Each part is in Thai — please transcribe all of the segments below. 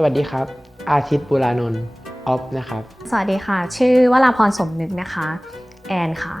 สวัสดีครับ อาทิตย์บุรานนท์ออฟนะครับ สวัสดีค่ะ ชื่อวราพรสมนึกนะคะ แอนค่ะ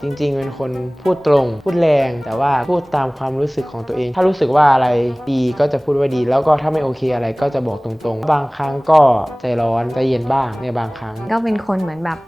จริงๆ เป็นคนพูดตรง พูดแรง แต่ว่าพูดตามความรู้สึกของตัวเอง ถ้ารู้สึกว่าอะไรดีก็จะพูดว่าดี แล้วก็ถ้าไม่โอเคอะไรก็จะบอกตรงๆ บางครั้งก็ใจร้อนใจเย็นบ้างในบางครั้ง ก็เป็นคนเหมือนแบบ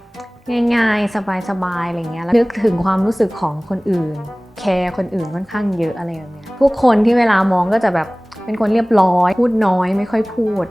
ง่ายๆ สบายๆ อะไรเงี้ยแล้วนึกถึงความรู้สึกของคนอื่น แคร์คนอื่นค่อนข้างเยอะอะไรแบบนี้พวกคนที่เวลามองก็จะแบบเป็นคนเรียบร้อย พูดน้อยไม่ค่อยพูด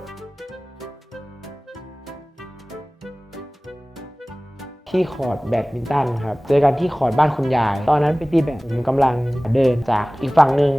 ที่คอร์ดแบดมินตันครับเจอกันที่คอร์ดบ้านคุณยาย ตอนนั้นไปตีแบดผมกำลังเดินจากอีกฝั่งหนึ่ง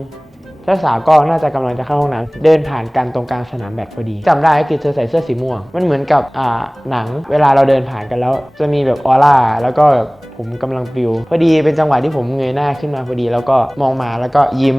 เจ้าสาวก็น่าจะกำลังจะเข้าห้องน้ำเดินผ่านกันตรงกลางสนามแบดพอดีจำได้ก็คือเธอใส่เสื้อสีม่วง มันเหมือนกับอ่าหนังเวลาเราเดินผ่านกันแล้ว จะมีแบบออร่าแล้วก็ผมกำลังปลิว พอดีเป็นจังหวะที่ผมเงยหน้าขึ้นมาพอดี แล้วก็มองมาแล้วก็ยิ้ม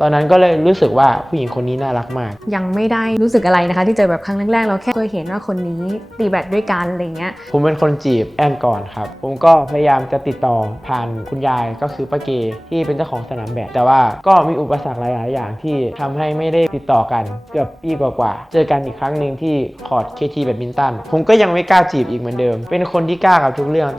ตอนนั้นก็เลยรู้สึกว่าผู้หญิงคนนี้น่ารักมาก ยังไม่ได้รู้สึกอะไรนะคะ ที่เจอแบบครั้งแรกๆเราแค่เคยเห็นว่าคนนี้ตีแบดด้วยกันอะไรเงี้ยผมเป็นคนจีบแอนก่อนครับ ผมก็พยายามจะติดต่อผ่านคุณยายก็คือป้าเกที่เป็นเจ้าของสนามแบดแต่ว่าก็มีอุปสรรคหลาย ๆ อย่างที่ทำให้ไม่ได้ติดต่อกันเกือบปีกว่าๆเจอกันอีกครั้งหนึ่งที่คอร์ดเคทีแบดมินตันผมก็ยังไม่กล้าจีบอีกเหมือนเดิม เป็นคนที่กล้ากับทุกเรื่อง แ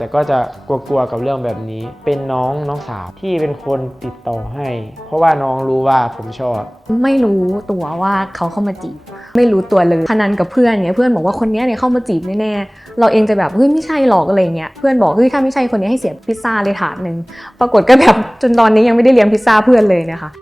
ต่ก็จะกลัวๆกับเรื่องแบบนี้ เป็นน้องน้องสาวที่เป็นคนติดต่อให้ เพราะว่าน้องรู้ว่าผมชอบ ไม่รู้ตัวว่าเขาเข้ามาจีบ ไม่รู้ตัวเลยพนันกับเพื่อนเนี่ยเพื่อนบอกว่าคนนี้เนี่ยเข้ามาจีบแน่ๆเราเองจะแบบเฮ้ยไม่ใช่หรอกอะไรเงี้ยเพื่อนบอกเฮ้ยถ้าไม่ใช่คนนี้ให้เสียพิซซ่าเลยถาดหนึ่งปรากฏก็แบบจนตอนนี้ยังไม่ได้เลี้ยงพิซซ่าเพื่อนเลยนะคะ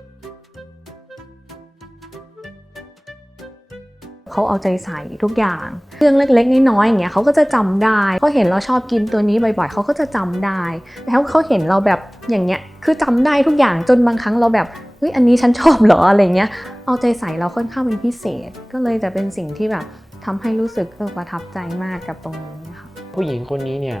เขาเอาใจใส่ทุกอย่าง เรื่องเล็กๆน้อยๆอย่างเงี้ยเขาก็จะจำได้เขาเห็นเราชอบกินตัวนี้บ่อยๆเขาก็จะจำได้ แล้วเขาเห็นเราแบบอย่างเงี้ยคือจำได้ทุกอย่างจนบางครั้งเราแบบ ฮ้ยอันนี้ฉันชอบเหรออะไรเงี้ยเอาใจใส่เราค่อนข้างเป็นพิเศษ ก็เลยจะเป็นสิ่งที่แบบทำให้รู้สึกเออประทับใจมากกับตรงนี้ค่ะผู้หญิงคนนี้เนี่ย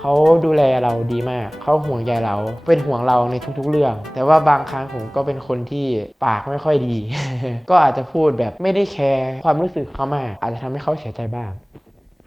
เขาดูแลเราดีมาก เขาห่วงใยเรา เป็นห่วงเราในทุกๆเรื่อง แต่ว่าบางครั้งผมก็เป็นคนที่ปากไม่ค่อยดี ก็อาจจะพูดแบบไม่ได้แคร์ความรู้สึกเขามาก อาจจะทำให้เขาเสียใจบ้าง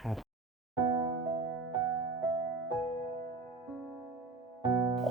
ครับ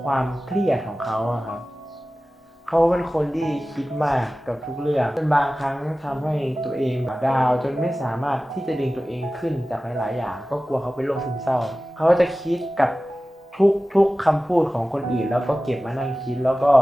ความเครียดของเขาอะครับ เขาเป็นคนที่คิดมากกับทุกเรื่องจนบางครั้งทำให้ตัวเองแบบดาวจนไม่สามารถที่จะดึงตัวเองขึ้นจากหลาย ๆ อย่าง ก็กลัวเขาเป็นโรคซึมเศร้า เขาจะคิดกับทุกทุกคำพูดของคนอื่น แล้วก็เก็บมานั่งคิดแล้วก็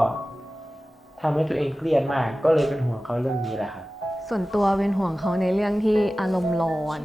ทำให้ตัวเองเครียดมาก ก็เลยเป็นห่วงเขาเรื่องนี้แหละครับส่วนตัวเป็นห่วงเขาในเรื่องที่อารมณ์ร้อน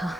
ค่ะ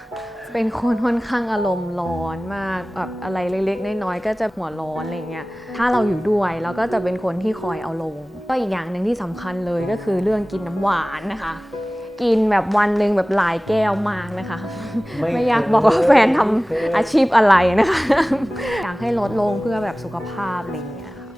เป็นคนค่อนข้างอารมณ์ร้อนมากแบบอะไรเล็กๆน้อยๆก็จะหัวร้อนอะไรเงี้ยถ้าเราอยู่ด้วยเราก็จะเป็นคนที่คอยเอาลง ก็อีกอย่างหนึ่งที่สำคัญเลยก็คือเรื่องกินน้ำหวานนะคะ กินแบบวันหนึ่งแบบหลายแก้วมากนะคะ ไม่อยากบอกว่าแฟนทำอาชีพอะไรนะคะ อยากให้ลดลงเพื่อแบบสุขภาพอะไรอย่างเงี้ยค่ะ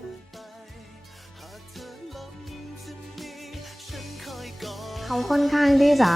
เขาค่อนข้างที่จะ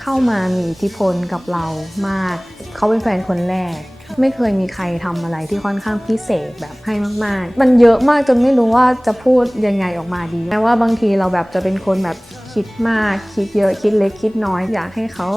เข้ามามีอิทธิพลกับเรามาก เขาเป็นแฟนคนแรก ไม่เคยมีใครทำอะไรที่ค่อนข้างพิเศษแบบให้มาก ๆ มันเยอะมากจนไม่รู้ว่าจะพูดยังไงออกมาดีแม้ว่าบางทีเราแบบจะเป็นคนแบบคิดมาก คิดเยอะคิดเล็กคิดน้อยอยากให้เขา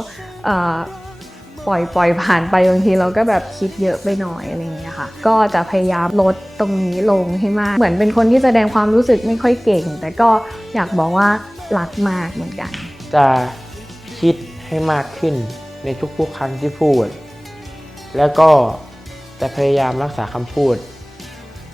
เปล่อยปล่อยผ่านไปบางทีเราก็แบบคิดเยอะไปหน่อยอะไรอย่างเงี้ยค่ะ ก็จะพยายามลดตรงนี้ลงให้มาก เหมือนเป็นคนที่แสดงความรู้สึกไม่ค่อยเก่ง แต่ก็อยากบอกว่ารักมากเหมือนกัน จะคิด ให้มากขึ้นในทุกๆครั้งที่พูด แล้วก็จะพยายามรักษาคำพูด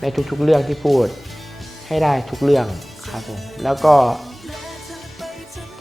ในทุกๆเรื่องที่พูด ให้ได้ทุกเรื่องครับผมแล้วก็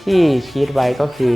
ที่คิดไว้ก็คือ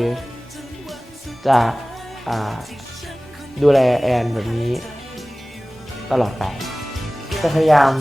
จะอดูแลแอนแบบนี้ตลอดไปจะพยายาม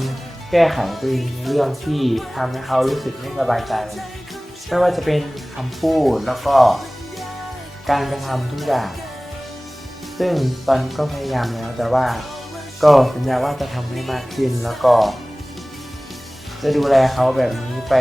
แก้ไขตัวเองในเรื่องที่ทำให้เขารู้สึกไม่สบายใจ ไม่ว่าจะเป็นคำพูดแล้วก็ การกระทำทุกอย่าง ซึ่งตอนก็พยายามแล้วแต่ว่าก็สัญญาว่าจะทำให้มากขึ้นแล้วก็ จะดูแลเขาแบบนี้ไป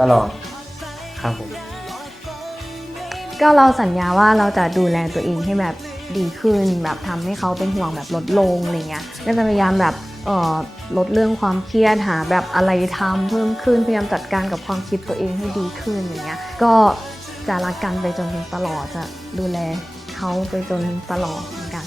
ตลอดครับผมก็เราสัญญาว่าเราจะดูแลตัวเองให้แบบดีขึ้น แบบทำให้เขาเป็นห่วงแบบลดลงอะไรเงี้ยก็จะพยายามแบบลดเรื่องความเครียดหาแบบอะไรทำเพิ่มขึ้นพยายามจัดการกับความคิดตัวเองให้ดีขึ้นอย่างเงี้ยก็ จะรักกันไปจนตลอดจะดูแลเขาไปจนตลอดเหมือนกัน